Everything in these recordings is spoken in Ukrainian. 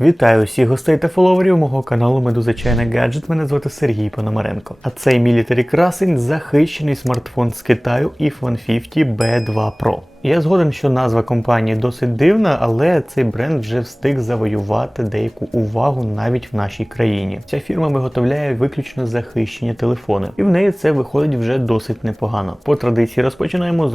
Вітаю всіх гостей та фоловерів мого каналу Медуза Гаджет. Мене звати Сергій Пономаренко. А цей мілітарі красень захищений смартфон з Китаю iPhone 50 B2 Pro. Я згоден, що назва компанії досить дивна, але цей бренд вже встиг завоювати деяку увагу навіть в нашій країні. Ця фірма виготовляє виключно захищені телефони, і в неї це виходить вже досить непогано. По традиції розпочинаємо з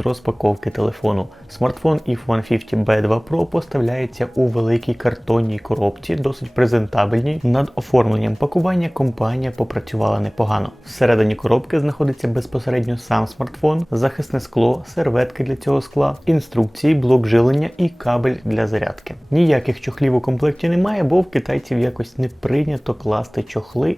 розпаковки телефону. Смартфон iPhone 50 B2 Pro поставляється у великій картонній коробці, досить презентабельній. Над оформленням пакування компанія попрацювала непогано. Всередині коробки знаходиться безпосередньо сам смартфон, захисне скло, серветки для цього скла, інструкції, блок жилення і кабель для зарядки. Ніяких чохлів у комплекті немає, бо в китайців якось не прийнято класти чохли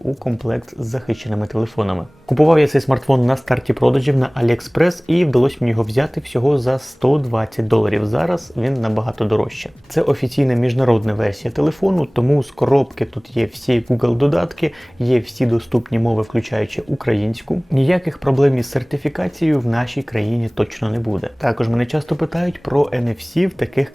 у комплект з захищеними телефонами. Купував я цей смартфон на старті продажів на AliExpress і вдалося мені його взяти всього за 120 доларів. Зараз він набагато дорожче. Це офіційна міжнародна версія телефону, тому з коробки тут є всі Google додатки, є всі доступні мови, включаючи українську. Ніяких проблем із сертифікацією в нашій країні точно не буде. Також мене часто питають про NFC в таких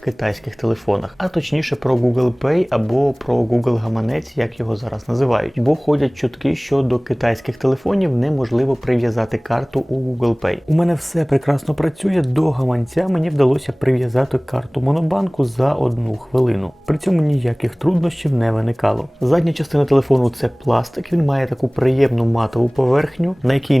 китайських телефонах, а точніше про Google Pay або про Google гаманець, як його зараз називають. Бо ходять чутки, що до китайських телефонів неможливо прив'язати карту у Google Pay. У мене все прекрасно працює. До гаманця мені вдалося прив'язати карту монобанку за одну хвилину. При цьому ніяких труднощів не виникало. Задня частина телефону це пластик. Він має таку приємну матову поверхню, на якій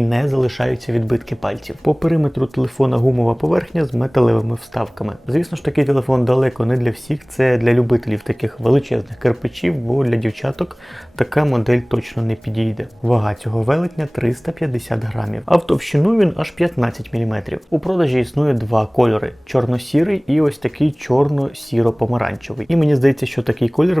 не залишаються відбитки пальців. По периметру телефона гумова поверхня з металевими вставками. Звісно ж, такий телефон далеко не для всіх. Це для любителів таких величезних кирпичів, бо для дівчаток така модель точно не підійде. Вага цього велетня 350 грамів, а в товщину він аж 15 мм. У продажі існує два кольори: чорно-сірий і ось такий чорно-сіро-помаранчевий. І мені здається, що такий колір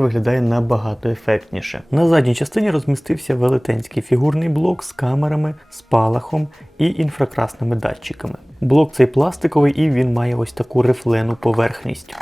виглядає набагато ефектніше. На задній частині розмістився велетенський фігурний блок з камерами, спалахом і інфракрасними датчиками. Блок цей пластиковий і він має ось таку рифлену поверхність.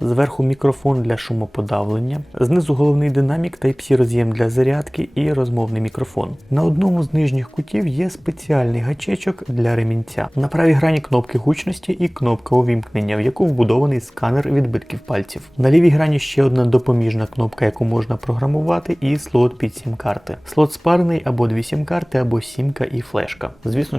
Зверху мікрофон для шумоподавлення, знизу головний динамік Type-C роз'єм для зарядки і розмовний мікрофон. На одному з нижніх кутів є спеціальний гачечок для ремінця. На правій грані кнопки гучності і кнопка увімкнення, в яку вбудований сканер відбитків пальців. На лівій грані ще одна допоміжна кнопка, яку можна програмувати, і слот під сім-карти. Слот спарений або дві сім-карти, або сімка і флешка. Звісно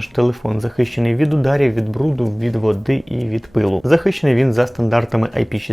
ж, телефон захищений від ударів, від бруду, від води і від пилу. Захищений він за стандартами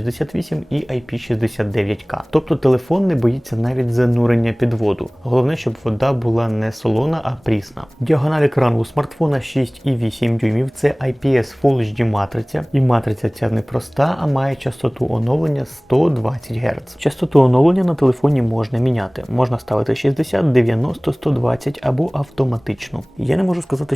IP68 і IP69K. Тобто телефон не боїться навіть занурення під воду. Головне, щоб вода була не солона, а прісна. Діагональ екрану у смартфона 6,8 дюймів. Це IPS Full HD матриця. І матриця ця не проста, а має частоту оновлення 120 Гц. Частоту оновлення на телефоні можна міняти. Можна ставити 60, 90, 120 або автоматичну. Я не можу сказати,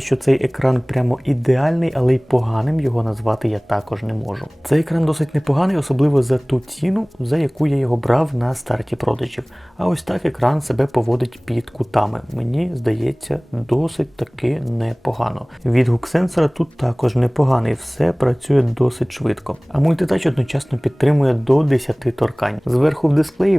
що цей екран прямо ідеальний, але й поганим його назвати я також не можу. Цей екран досить непоганий, особливо за ту ціну, за яку я його брав на старті продажів. А ось так екран себе поводить під кутами. Мені здається, досить таки непогано. Відгук сенсора тут також непоганий, все працює досить швидко. А мультитач одночасно підтримує до 10 торкань. Зверху в дисплеї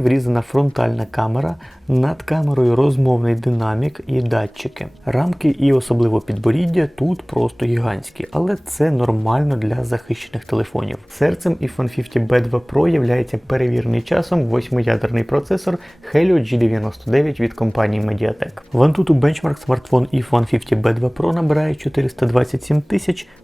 врізана фронтальна камера, над камерою розмовний динамік і датчики. Рамки і особливо підборіддя тут просто гігантські, але це нормально для захищених телефонів. Серцем iPhone 50 B2 Pro являється перевірений часом восьмиядерний процесор Helio G99 від компанії Mediatek. В Antutu Benchmark смартфон iPhone 50 B2 Pro набирає 427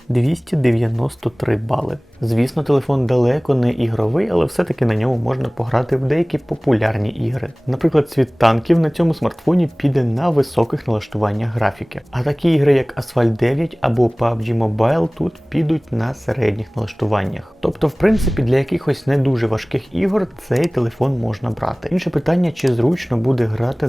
293 бали. Звісно, телефон далеко не ігровий, але все-таки на ньому можна пограти в деякі популярні ігри. Наприклад, світ танків на цьому смартфоні піде на високих налаштуваннях графіки. А такі ігри, як Asphalt 9 або PUBG Mobile, тут підуть на середніх налаштуваннях. Тобто, в принципі, для якихось не дуже важких ігор цей телефон можна брати. Інше питання, чи зручно буде грати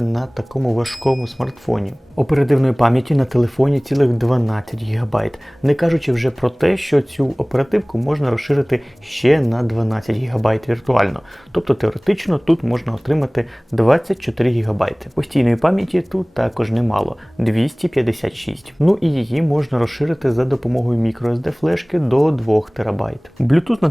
на такому важкому смартфоні. Оперативної пам'яті на телефоні цілих 12 ГБ, не кажучи вже про те, що цю оперативку можна розширити ще на 12 ГБ віртуально. Тобто теоретично тут можна отримати 24 ГБ. Постійної пам'яті тут також немало 256. Ну і її можна розширити за допомогою microSD флешки до 2 ТБ. Bluetooth на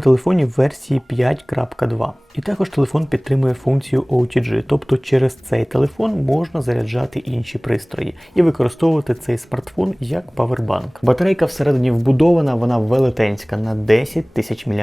телефоні в версії 5.2. І також телефон підтримує функцію OTG, тобто через цей телефон можна заряджати інші пристрої. І використовувати цей смартфон як павербанк. Батарейка всередині вбудована, вона велетенська на 10 тисяч мАч.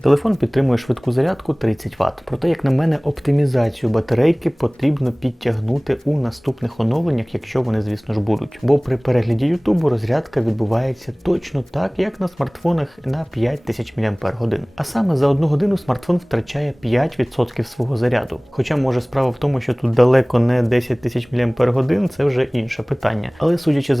Телефон підтримує швидку зарядку 30 Вт. Проте, як на мене, оптимізацію батарейки потрібно підтягнути у наступних оновленнях, якщо вони, звісно ж, будуть. Бо при перегляді Ютубу розрядка відбувається точно так, як на смартфонах на 5000 мАч. А саме за одну годину смартфон втрачає 5% свого заряду. Хоча може справа в тому, що тут далеко не 10 тисяч мАч, це вже інше питання. Але судячи з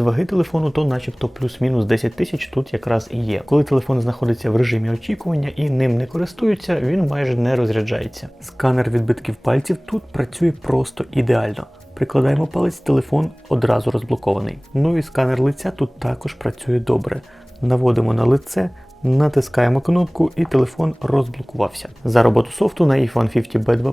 ваги телефону, то начебто плюс-мінус 10 тисяч тут якраз і є. Коли телефон знаходиться в режимі очікування і ним не користуються, він майже не розряджається. Сканер відбитків пальців тут працює просто ідеально. Прикладаємо палець, телефон одразу розблокований. Ну і сканер лиця тут також працює добре. Наводимо на лице, натискаємо кнопку і телефон розблокувався. За роботу софту на iPhone 50 B2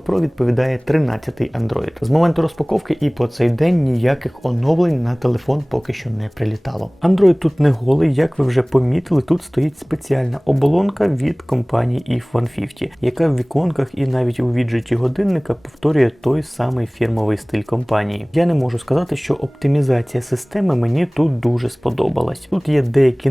Pro відповідає 13-й Android. З моменту розпаковки і по цей день ніяких оновлень на телефон поки що не прилітало. Android тут не голий, як ви вже помітили, тут стоїть спеціальна оболонка від компанії iPhone 50, яка в віконках і навіть у віджеті годинника повторює той самий фірмовий стиль компанії. Я не можу сказати, що оптимізація системи мені тут дуже сподобалась. Тут є деякі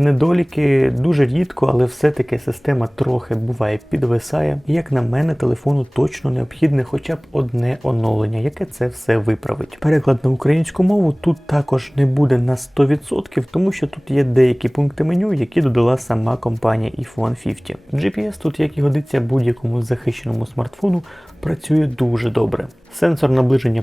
недоліки, дуже рідко але все-таки система трохи буває підвисає. І як на мене, телефону точно необхідне хоча б одне оновлення, яке це все виправить. Переклад на українську мову тут також не буде на 100%, тому що тут є деякі пункти меню, які додала сама компанія iPhone 50. GPS тут, як і годиться будь-якому захищеному смартфону, працює дуже добре. Сенсор наближення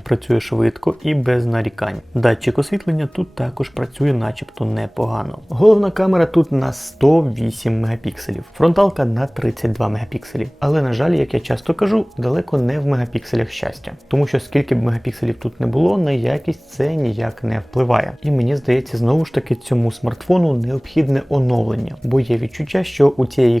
працює швидко і без нарікань. Датчик освітлення тут також працює начебто непогано. Головна камера тут на 108 мегапікселів, фронталка на 32 мегапікселів. Але, на жаль, як я часто кажу, далеко не в мегапікселях щастя. Тому що скільки б мегапікселів тут не було, на якість це ніяк не впливає. І мені здається, знову ж таки цьому смартфону необхідне оновлення, бо є відчуття, що у цієї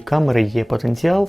камери є потенціал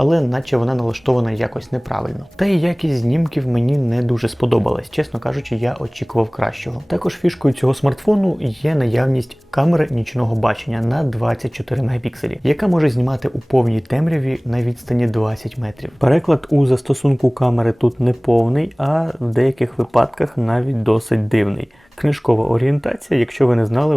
але наче вона налаштована якось неправильно. Та і якість знімків мені не дуже сподобалась, чесно кажучи, я очікував кращого. Також фішкою цього смартфону є наявність камери нічного бачення на 24 мегапікселі, яка може знімати у повній темряві на відстані 20 метрів. Переклад у застосунку камери тут не повний, а в деяких випадках навіть досить дивний. Книжкова орієнтація, якщо ви не знали,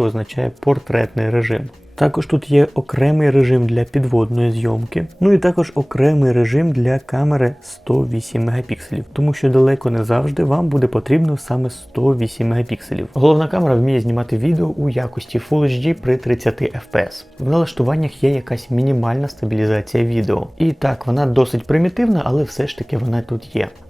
означає портретний режим. Також тут є окремий режим для підводної зйомки, ну і також окремий режим для камери 108 мегапікселів, тому що далеко не завжди вам буде потрібно саме 108 мегапікселів. Головна камера вміє знімати відео у якості Full HD при 30 FPS. В налаштуваннях є якась мінімальна стабілізація відео. І так, вона досить примітивна, але все ж таки вона тут є.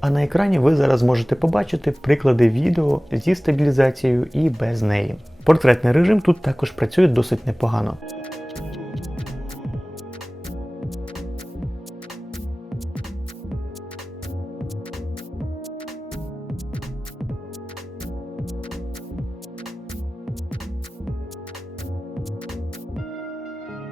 А на екрані ви зараз можете побачити приклади відео зі стабілізацією і без неї. Портретний режим тут також працює досить непогано.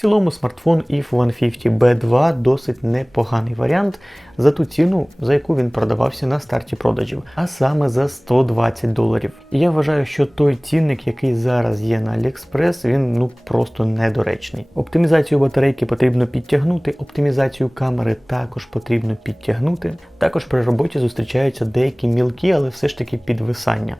В цілому смартфон if 150 B2 досить непоганий варіант за ту ціну, за яку він продавався на старті продажів, а саме за 120 доларів. І я вважаю, що той цінник, який зараз є на AliExpress, він ну просто недоречний. Оптимізацію батарейки потрібно підтягнути, оптимізацію камери також потрібно підтягнути. Також при роботі зустрічаються деякі мілкі, але все ж таки підвисання.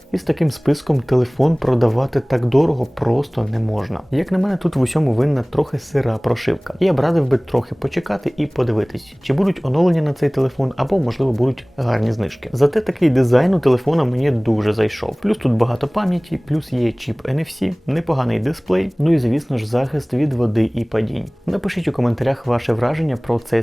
І з таким списком телефон продавати так дорого просто не можна. Як на мене, тут в усьому винна трохи сира прошивка. Я б радив би трохи почекати і подивитись, чи будуть оновлення на цей телефон, або можливо будуть гарні знижки. Зате такий дизайн у телефона мені дуже зайшов. Плюс тут багато пам'яті, плюс є чіп NFC, непоганий дисплей, ну і звісно ж захист від води і падінь. Напишіть у коментарях ваше враження про цей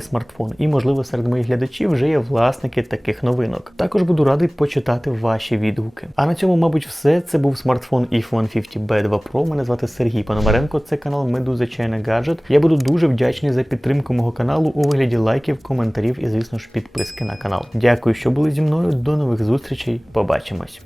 смартфон, і можливо серед моїх глядачів вже є власники таких новинок. Також буду радий почитати ваші відгуки. А на цьому, мабуть, все. Це був смартфон if 150 B2 Pro. Мене звати Сергій Пономаренко. Це канал Медуза Чайна Гаджет. Я буду дуже вдячний за підтримку мого каналу у вигляді лайків, коментарів і, звісно ж, підписки на канал. Дякую, що були зі мною. До нових зустрічей. Побачимось.